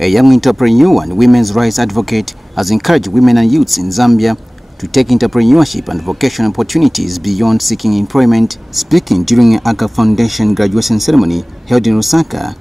A young entrepreneur and women's rights advocate has encouraged women and youths in Zambia to take entrepreneurship and vocational opportunities beyond seeking employment. Speaking during an ACAH Foundation graduation ceremony held in Lusaka,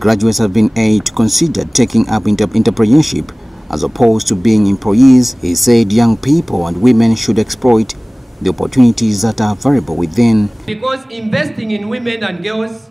graduates have been urged to consider taking up entrepreneurship as opposed to being employees. He said young people and women should exploit the opportunities that are available within. Because investing in women and girls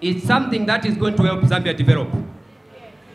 is something that is going to help Zambia develop.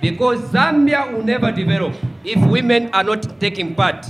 Because Zambia will never develop if women are not taking part,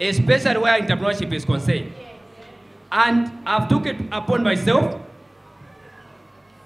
especially where entrepreneurship is concerned. And I've took it upon myself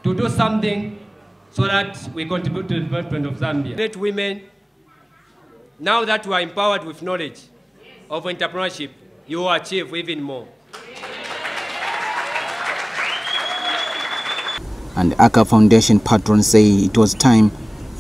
to do something so that we contribute to the development of Zambia. Let women, now that we are empowered with knowledge of entrepreneurship, you will achieve even more. And the ACAH Foundation patrons say it was time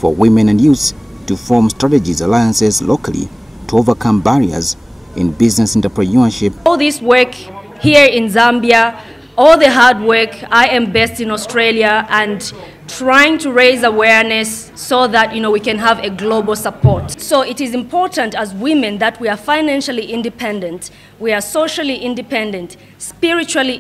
for women and youths to form strategies alliances locally to overcome barriers in business entrepreneurship. All this work here in Zambia, all the hard work, I am based in Australia and trying to raise awareness so that you know we can have a global support. So it is important as women that we are financially independent, we are socially independent, spiritually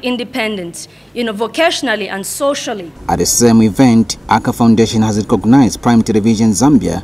independent, you know, vocationally and socially. At the same event, ACAH Foundation has recognized Prime Television Zambia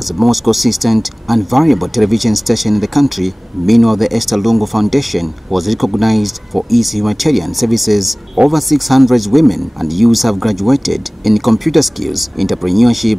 as the most consistent and variable television station in the country. Meanwhile, the Esther Lungu Foundation was recognized for its humanitarian services. Over 600 women and youths have graduated in computer skills, entrepreneurship,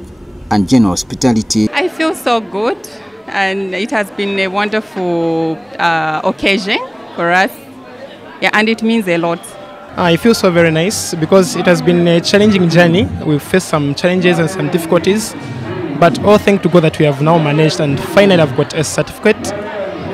and general hospitality. I feel so good, and it has been a wonderful uh, occasion for us. Yeah, and it means a lot. I feel so very nice because it has been a challenging journey. We've faced some challenges and some difficulties, but all thank to God that we have now managed and finally I've got a certificate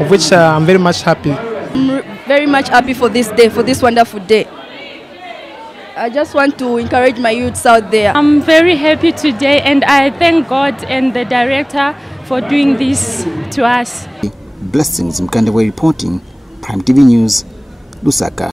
of which uh, I'm very much happy. I'm very much happy for this day, for this wonderful day. I just want to encourage my youths out there. I'm very happy today and I thank God and the director for doing this to us. Blessings Mkandewe reporting, Prime TV News, Lusaka.